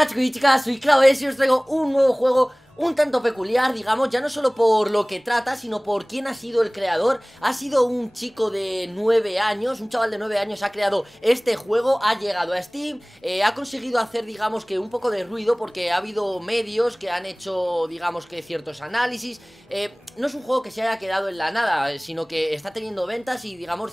y chicas, soy Claves y os traigo un nuevo juego un tanto peculiar, digamos, ya no solo por lo que trata, sino por quién ha sido el creador. Ha sido un chico de 9 años, un chaval de 9 años ha creado este juego, ha llegado a Steam, eh, ha conseguido hacer, digamos, que un poco de ruido porque ha habido medios que han hecho, digamos, que ciertos análisis. Eh, no es un juego que se haya quedado en la nada, sino que está teniendo ventas y, digamos,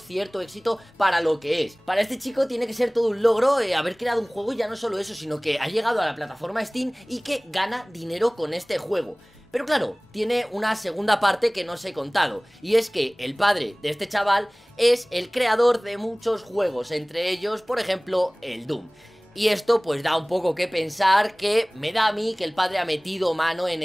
cierto éxito para lo que es. Para este chico tiene que ser todo un logro eh, haber creado un juego y ya no solo eso, sino que ha llegado a la plataforma Steam y que gana dinero con este juego. Pero claro, tiene una segunda parte que no os he contado Y es que el padre de este chaval es el creador de muchos juegos Entre ellos, por ejemplo, el Doom y esto pues da un poco que pensar que me da a mí que el padre ha metido mano en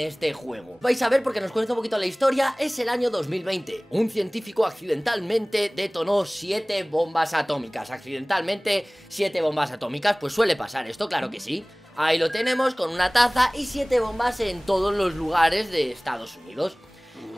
este juego. Vais a ver porque nos cuesta un poquito la historia, es el año 2020. Un científico accidentalmente detonó 7 bombas atómicas. Accidentalmente 7 bombas atómicas, pues suele pasar esto, claro que sí. Ahí lo tenemos con una taza y siete bombas en todos los lugares de Estados Unidos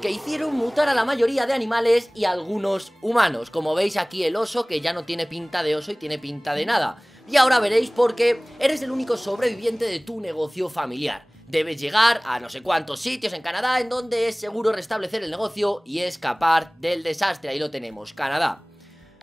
que hicieron mutar a la mayoría de animales y algunos humanos. Como veis aquí el oso que ya no tiene pinta de oso y tiene pinta de nada. Y ahora veréis por qué eres el único sobreviviente de tu negocio familiar. Debes llegar a no sé cuántos sitios en Canadá en donde es seguro restablecer el negocio y escapar del desastre. Ahí lo tenemos, Canadá.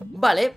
Vale,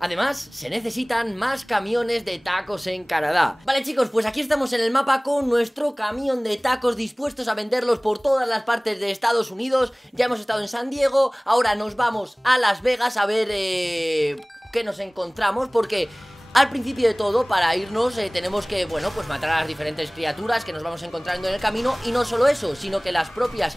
Además, se necesitan más camiones de tacos en Canadá. Vale chicos, pues aquí estamos en el mapa con nuestro camión de tacos dispuestos a venderlos por todas las partes de Estados Unidos. Ya hemos estado en San Diego, ahora nos vamos a Las Vegas a ver eh, qué nos encontramos Porque al principio de todo, para irnos, eh, tenemos que, bueno, pues matar a las diferentes criaturas que nos vamos encontrando en el camino. Y no solo eso, sino que las propias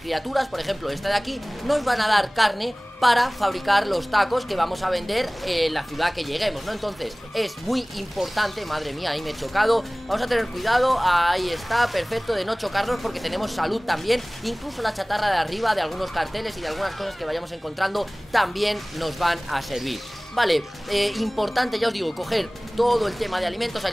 criaturas, por ejemplo esta de aquí, nos van a dar carne para fabricar los tacos que vamos a vender en la ciudad que lleguemos, ¿no? Entonces, es muy importante, madre mía, ahí me he chocado. Vamos a tener cuidado, ahí está, perfecto, de no chocarnos porque tenemos salud también. Incluso la chatarra de arriba de algunos carteles y de algunas cosas que vayamos encontrando también nos van a servir. Vale, eh, importante, ya os digo, coger todo el tema de alimentos, ahí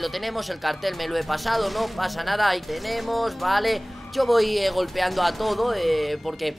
lo tenemos, el cartel me lo he pasado, no pasa nada, ahí tenemos, vale. Yo voy eh, golpeando a todo, eh, porque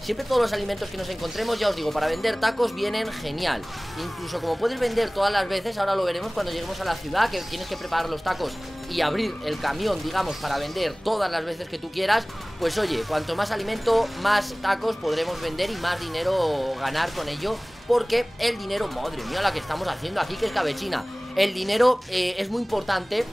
Siempre todos los alimentos que nos encontremos, ya os digo, para vender tacos vienen genial. Incluso como puedes vender todas las veces, ahora lo veremos cuando lleguemos a la ciudad Que tienes que preparar los tacos y abrir el camión, digamos, para vender todas las veces que tú quieras Pues oye, cuanto más alimento, más tacos podremos vender y más dinero ganar con ello porque el dinero, madre mía la que estamos haciendo aquí que es cabechina El dinero eh, es muy importante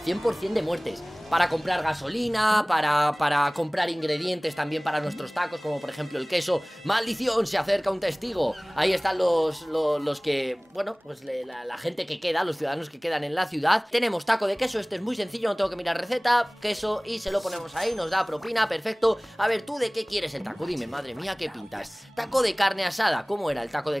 100% de muertes para comprar gasolina, para, para comprar ingredientes también para nuestros tacos, como por ejemplo el queso. ¡Maldición! Se acerca un testigo. Ahí están los, los, que, bueno, pues la, gente que queda, los ciudadanos que quedan en la ciudad. Tenemos taco de queso, este es muy sencillo, no tengo que mirar receta. Queso y se lo ponemos ahí, nos da propina, perfecto. A ver, ¿tú de qué quieres el taco? Dime, madre mía, ¿qué pintas? Taco de carne asada, ¿cómo era el taco de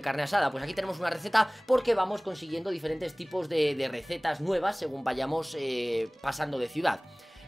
carne asada? Pues aquí tenemos una receta porque vamos consiguiendo diferentes tipos de, recetas nuevas según vayamos eh, pasando de ciudad.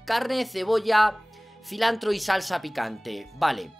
Carne, cebolla, cilantro y salsa picante. Vale.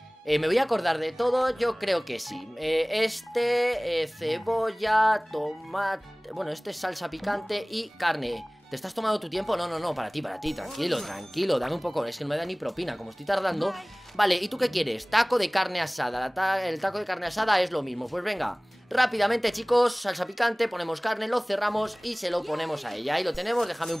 Eh, ¿Me voy a acordar de todo? Yo creo que sí. Eh, Este, eh, cebolla, tomate Bueno, este es salsa picante y carne. ¿Te estás tomando tu tiempo? No, no, no, para ti, para ti, tranquilo, tranquilo Dame un poco, es que no me da ni propina Como estoy tardando. Vale, ¿y tú qué quieres? Taco de carne asada El taco de carne asada es lo mismo. Pues venga Rápidamente chicos, salsa picante, ponemos carne, lo cerramos y se lo ponemos a ella. Ahí lo tenemos, déjame un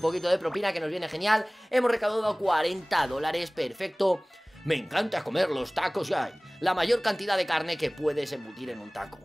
poquito de propina que nos viene genial. Hemos recaudado 40 dólares, perfecto. Me encanta comer los tacos que hay. La mayor cantidad de carne que puedes embutir en un taco.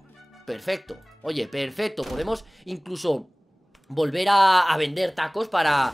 Perfecto, oye, perfecto. Podemos incluso volver a, vender tacos para...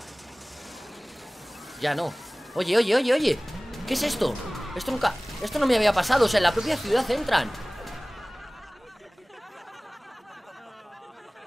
Ya no. Oye, oye, oye, oye. ¿Qué es esto? Esto nunca... Esto no me había pasado, o sea, en la propia ciudad entran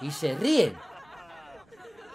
Y se ríen.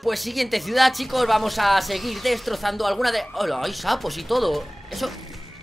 Pues siguiente ciudad, chicos Vamos a seguir destrozando alguna de... ¡Hola! Hay sapos y todo. Eso...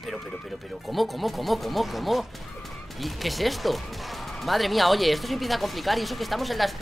Pero, pero, pero, pero ¿Cómo, cómo, cómo, cómo, cómo? ¿Y qué es esto? Madre mía, oye, esto se empieza a complicar Y eso que estamos en las...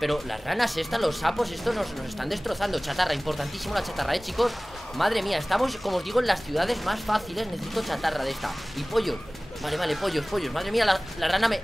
Pero las ranas estas, los sapos, estos nos, nos están destrozando. Chatarra, importantísimo la chatarra, ¿eh, chicos? Madre mía, estamos, como os digo, en las ciudades más fáciles. Necesito chatarra de esta. Y pollos. Vale, vale, pollos, pollos. Madre mía, la, rana me...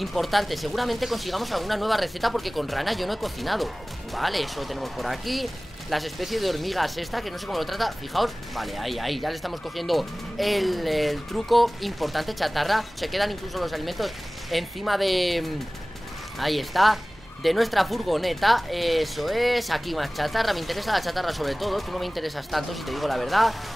Importante, seguramente consigamos alguna nueva receta Porque con rana yo no he cocinado. Vale, eso lo tenemos por aquí. Las especies de hormigas esta, que no sé cómo lo trata. Fijaos, vale, ahí, ahí, ya le estamos cogiendo el, truco Importante, chatarra. Se quedan incluso los alimentos encima de... Mm, ahí está de nuestra furgoneta Eso es, aquí más chatarra Me interesa la chatarra sobre todo, tú no me interesas tanto si te digo la verdad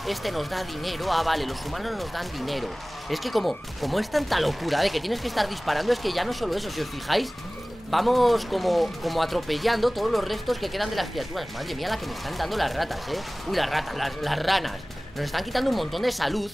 Este nos da dinero, ah vale, los humanos nos dan dinero. Es que como, como es tanta locura de que tienes que estar disparando Es que ya no solo eso, si os fijáis Vamos como, como atropellando todos los restos que quedan de las criaturas. Madre mía la que me están dando las ratas, eh Uy, las ratas, las, las ranas. Nos están quitando un montón de salud.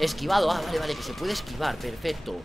Esquivado, ah, vale, vale, que se puede esquivar, perfecto.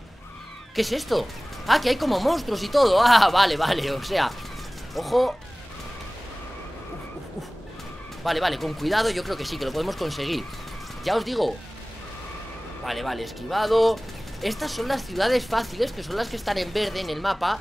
¿Qué es esto? Ah, que hay como monstruos y todo. Ah, vale, vale, o sea Ojo. Vale, vale, con cuidado yo creo que sí, que lo podemos conseguir. Ya os digo. Vale, vale, esquivado. Estas son las ciudades fáciles Que son las que están en verde en el mapa.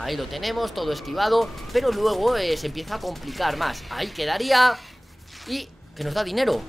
Ahí lo tenemos, todo esquivado. Pero luego eh, se empieza a complicar más. Ahí quedaría. Y que nos da dinero.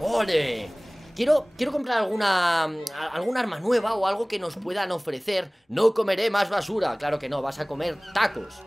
¡Vale! Quiero, quiero comprar alguna, alguna arma nueva o algo que nos puedan ofrecer. No comeré más basura, claro que no, vas a comer tacos.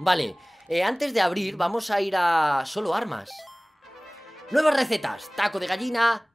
Vale, eh, antes de abrir vamos a ir a solo armas. Nuevas recetas, taco de gallina,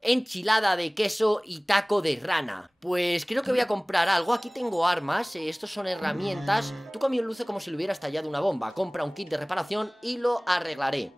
enchilada de queso y taco de rana. Pues creo que voy a comprar algo, aquí tengo armas, eh, estos son herramientas. Tu camión luce como si le hubiera estallado una bomba. Compra un kit de reparación y lo arreglaré.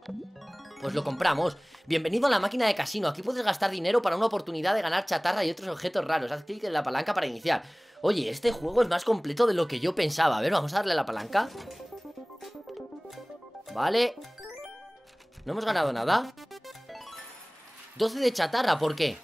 Pues lo compramos Bienvenido a la máquina de casino, aquí puedes gastar dinero para una oportunidad de ganar chatarra y otros objetos raros. Haz clic en la palanca para iniciar. Oye, este juego es más completo de lo que yo pensaba. A ver, vamos a darle a la palanca. Vale. No hemos ganado nada. 12 de chatarra, ¿por qué?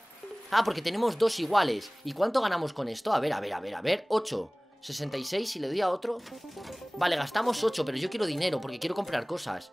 Ah, porque tenemos dos iguales. ¿Y cuánto ganamos con esto? A ver, a ver, a ver, a ver. 8 66 si le doy a otro. Vale, gastamos 8, pero yo quiero dinero Porque quiero comprar cosas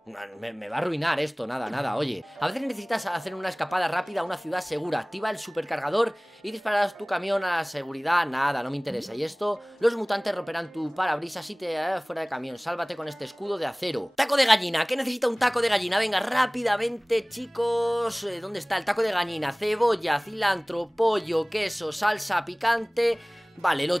me, va a arruinar esto, nada, nada, oye. A veces necesitas hacer una escapada rápida a una ciudad segura. Activa el supercargador y disparas tu camión a la seguridad. Nada, no me interesa. Y esto, los mutantes romperán tu parabrisas y te eh, fuera de camión. Sálvate con este escudo de acero. Taco de gallina, ¿qué necesita un taco de gallina? Venga, rápidamente, chicos. Eh, ¿Dónde está el taco de gallina? Cebolla, cilantro, pollo, queso, salsa picante. Vale, lo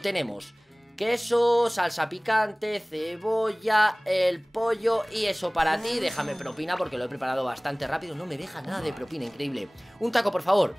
tenemos queso, salsa picante, cebolla, el pollo y eso para ti. Déjame propina porque lo he preparado bastante rápido. No me deja nada de propina, increíble. Un taco, por favor.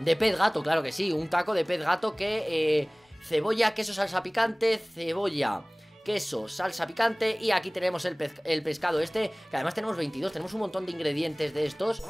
De pez gato, claro que sí. Un taco de pez gato que... Eh, cebolla, queso, salsa picante, cebolla queso, salsa picante y aquí tenemos el, el, pescado este, que además tenemos 22, tenemos un montón de ingredientes de estos.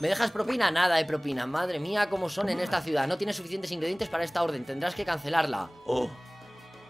¿Me dejas propina? Nada de propina, madre mía, cómo son en esta ciudad. No tienes suficientes ingredientes para esta orden, tendrás que cancelarla. Oh,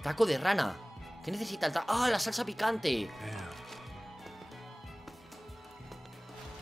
Taco de rana. ¿Qué necesita el taco? ¡Ah, la salsa picante!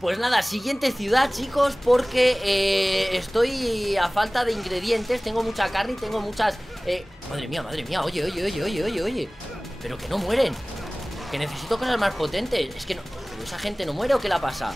Pues nada, siguiente ciudad, chicos, porque eh, estoy a falta de ingredientes. Tengo mucha carne y tengo muchas... Eh, madre mía, madre mía, oye, oye, oye, oye, oye, oye. Pero que no mueren. Que necesito cosas más potentes. Es que no... ¿Pero esa gente no muere o qué la pasa?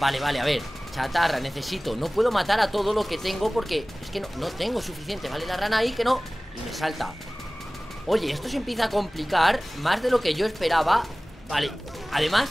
Vale, vale, a ver. Chatarra, necesito. No puedo matar a todo lo que tengo porque es que no, no tengo suficiente. Vale, la rana ahí que no... Y me salta. Oye, esto se empieza a complicar Más de lo que yo esperaba Vale, además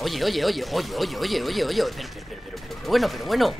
Oye, oye, oye, oye, oye, oye, oye, oye pero, pero, pero, pero, pero bueno, pero bueno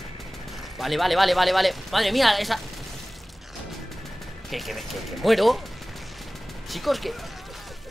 Vale, vale, vale, vale, vale Madre mía, esa... Que, que, que, que muero Chicos, que...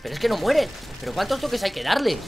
Pero es que no mueren ¿Pero cuántos toques hay que darles?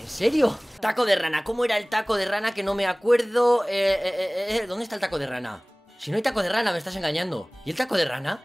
¿En serio? Taco de rana, ¿cómo era el taco de rana? Que no me acuerdo eh, eh, eh, ¿Dónde está el taco de rana? Si no hay taco de rana, me estás engañando ¿Y el taco de rana?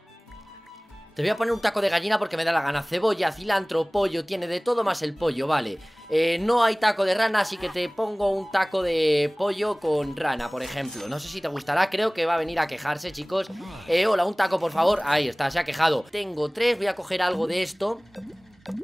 Te voy a poner un taco de gallina porque me da la gana. Cebolla, cilantro, pollo, tiene de todo más el pollo, vale. Eh, No hay taco de rana, así que te pongo un taco de pollo con rana, por ejemplo. No sé si te gustará, creo que va a venir a quejarse, chicos. Eh, hola, un taco, por favor. Ahí está, se ha quejado. Tengo tres, voy a coger algo de esto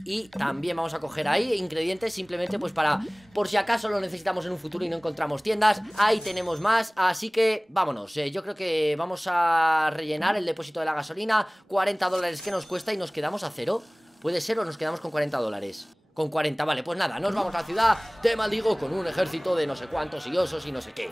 y también vamos a coger ahí ingredientes simplemente pues para por si acaso lo necesitamos en un futuro y no encontramos tiendas Ahí tenemos más, así que vámonos eh, Yo creo que vamos a rellenar el depósito de la gasolina 40 dólares que nos cuesta y nos quedamos a cero. Puede ser o nos quedamos con 40 dólares con 40, vale, pues nada, nos vamos a la ciudad Te maldigo con un ejército de no sé cuántos y osos y no sé qué.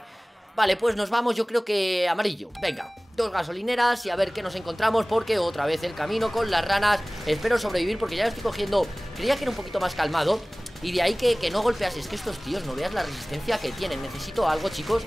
Vale, pues nos vamos, yo creo que amarillo Venga, gasolineras y a ver qué nos encontramos Porque otra vez el camino con las ranas. Espero sobrevivir porque ya estoy cogiendo Creía que era un poquito más calmado. Y de ahí que, no golpeas, es que estos tíos no veas la resistencia que tienen. Necesito algo, chicos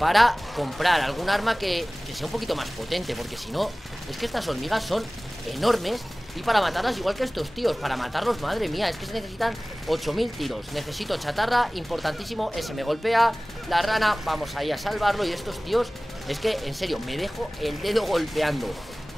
para comprar algún arma que, que sea un poquito más potente Porque si no, es que estas hormigas son enormes. Y para matarlas igual que estos tíos Para matarlos, madre mía, es que se necesitan 8000 tiros. Necesito chatarra, importantísimo Ese me golpea, la rana Vamos ahí a salvarlo. Y estos tíos Es que, en serio, me dejo el dedo golpeando.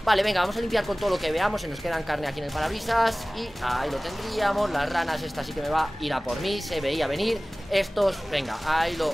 Vale, venga, vamos a limpiar con todo lo que veamos Se nos quedan carne aquí en el parabrisas Y ahí lo tendríamos Las ranas, esta sí que me va a ir a por mí Se veía venir. Estos, venga, ahí lo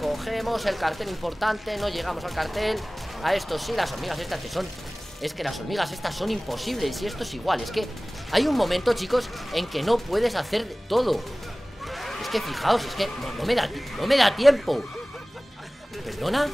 cogemos El cartel importante, no llegamos al cartel. A estos sí, las hormigas estas que son es que las hormigas estas son imposibles Y esto es igual, es que hay un momento, chicos En que no puedes hacer todo. Es que fijaos, es que no, me, da, no me da tiempo. ¿Perdona?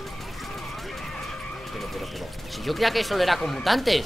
Pero, pero, Si yo creía que solo era con mutantes.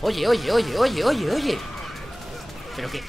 Oye, oye, oye, oye, oye, oye. Pero que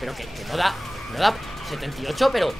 Pero que, que no da No da 78, pero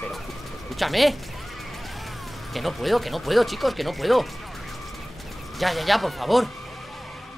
Pero, escúchame. Que no puedo, que no puedo, chicos, que no puedo. Ya, ya, ya, por favor.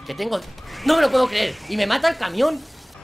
Que tengo... ¡No me lo puedo creer! ¡Y me mata el camión!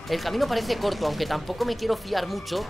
El camino parece corto, aunque tampoco me quiero fiar mucho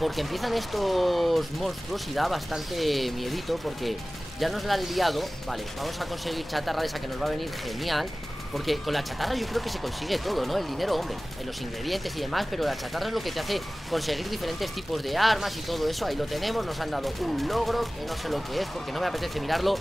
Porque empiezan estos monstruos y da bastante miedito Porque ya nos la han liado. Vale, vamos a conseguir chatarra de esa que nos va a venir genial porque con la chatarra yo creo que se consigue todo, ¿no? El dinero, hombre, los ingredientes y demás Pero la chatarra es lo que te hace conseguir diferentes tipos de armas y todo eso. Ahí lo tenemos, nos han dado un logro Que no sé lo que es porque no me apetece mirarlo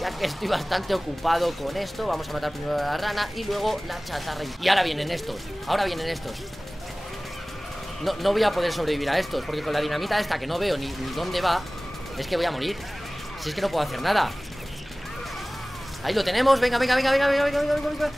ya que estoy bastante ocupado con esto. Vamos a matar primero a la rana y luego la chatarra. Y ahora vienen estos, ahora vienen estos. No, no voy a poder sobrevivir a estos Porque con la dinamita esta que no veo ni, ni dónde va Es que voy a morir Si es que no puedo hacer nada. Ahí lo tenemos, venga, venga, venga, venga, venga, venga, venga, venga.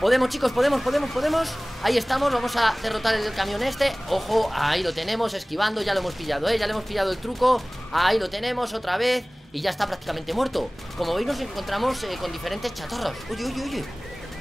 Podemos, chicos, podemos, podemos, podemos. Ahí estamos, vamos a derrotar el camión este. Ojo, ahí lo tenemos, esquivando Ya lo hemos pillado, eh, ya le hemos pillado el truco. Ahí lo tenemos, otra vez y ya está prácticamente muerto. Como veis nos encontramos eh, con diferentes chatarras. Oye, oye, oye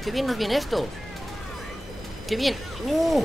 Qué bien nos viene esto. Qué bien. ¡Uh!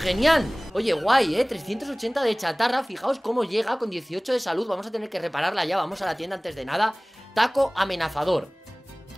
Genial Oye, guay, ¿eh? 380 de chatarra Fijaos cómo llega con 18 de salud Vamos a tener que repararla ya Vamos a la tienda antes de nada Taco amenazador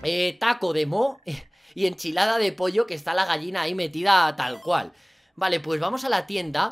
eh, Taco de mo Y enchilada de pollo Que está la gallina ahí metida tal cual Vale, pues vamos a la tienda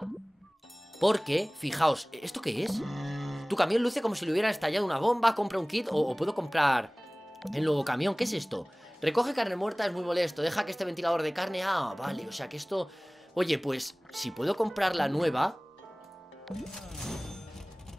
Porque, fijaos ¿Esto qué es? Tu camión luce como si le hubiera estallado una bomba, compra un kit o, puedo comprar el nuevo camión. ¿Qué es esto? Recoge carne muerta, es muy molesto. Deja que este ventilador de carne... Ah, vale, o sea que esto... Oye, pues, si puedo comprar la nueva...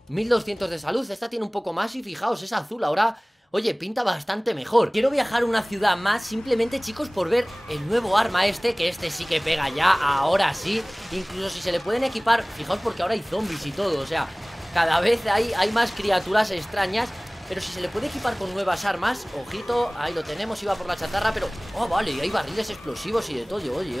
1200 de salud, esta tiene un poco más y fijaos, es azul, ahora... Oye, pinta bastante mejor. Quiero viajar a una ciudad más simplemente, chicos, por ver el nuevo arma este Que este sí que pega ya, ahora sí. Incluso si se le pueden equipar Fijaos porque ahora hay zombies y todo, o sea cada vez hay, hay más criaturas extrañas pero si se le puede equipar con nuevas armas Ojito, ahí lo tenemos, iba por la chatarra Pero, oh vale, hay barriles explosivos y de todo Oye, oye,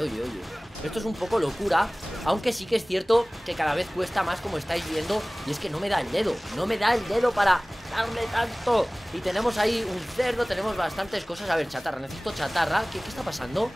oye. Esto es un poco locura Aunque sí que es cierto que cada vez cuesta más como estáis viendo Y es que no me da el dedo No me da el dedo para darle tanto. Y tenemos ahí un cerdo, tenemos bastantes cosas. A ver, chatarra, necesito chatarra. ¿Qué, qué está pasando?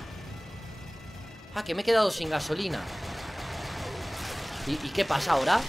Ah, que me he quedado sin gasolina. ¿Y, ¿Y qué pasa ahora?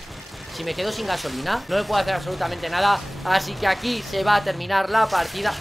Si me quedo sin gasolina No me puedo hacer absolutamente nada Así que aquí se va a terminar la partida.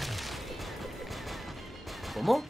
¿Cómo?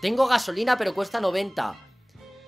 Tengo gasolina pero cuesta 90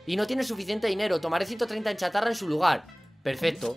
Y no tiene suficiente dinero. Tomaré 130 en chatarra en su lugar. Perfecto.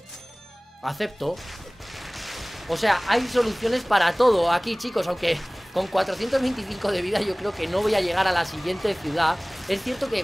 Acepto. O sea, hay soluciones para todo aquí, chicos Aunque con 425 de vida yo creo que no voy a llegar a la siguiente ciudad Es cierto que,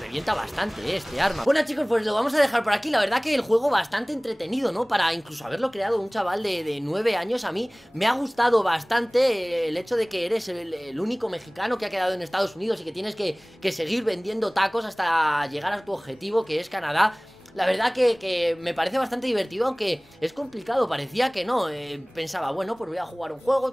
revienta bastante eh, este arma. Bueno chicos, pues lo vamos a dejar por aquí. La verdad que el juego bastante entretenido, ¿no? Para incluso haberlo creado un chaval de, de 9 años A mí me ha gustado bastante el hecho de que eres el, único mexicano que ha quedado en Estados Unidos Y que tienes que seguir vendiendo tacos hasta llegar a tu objetivo que es Canadá la verdad que, me parece bastante divertido, aunque es complicado, parecía que no. Eh, pensaba, bueno, pues voy a jugar un juego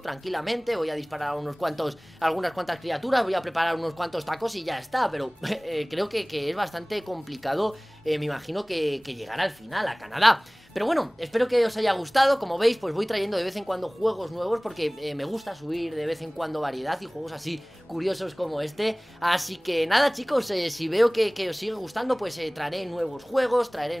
tranquilamente, voy a disparar a unos cuantos, algunas cuantas criaturas, voy a preparar unos cuantos tacos y ya está. Pero eh, creo que, es bastante complicado, eh, me imagino que, que llegar al final a Canadá. Pero bueno, espero que os haya gustado. Como veis, pues voy trayendo de vez en cuando juegos nuevos Porque eh, me gusta subir de vez en cuando variedad Y juegos así curiosos como este. Así que nada chicos, eh, si veo que, os sigue gustando Pues eh, traeré nuevos juegos, traeré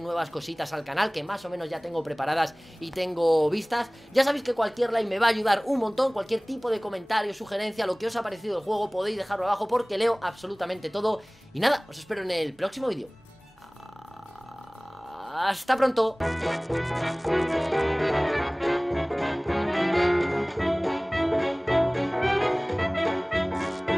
nuevas cositas al canal Que más o menos ya tengo preparadas y tengo vistas. Ya sabéis que cualquier like me va a ayudar un montón Cualquier tipo de comentario, sugerencia, lo que os ha parecido el juego Podéis dejarlo abajo porque leo absolutamente todo. Y nada, os espero en el próximo vídeo hasta pronto.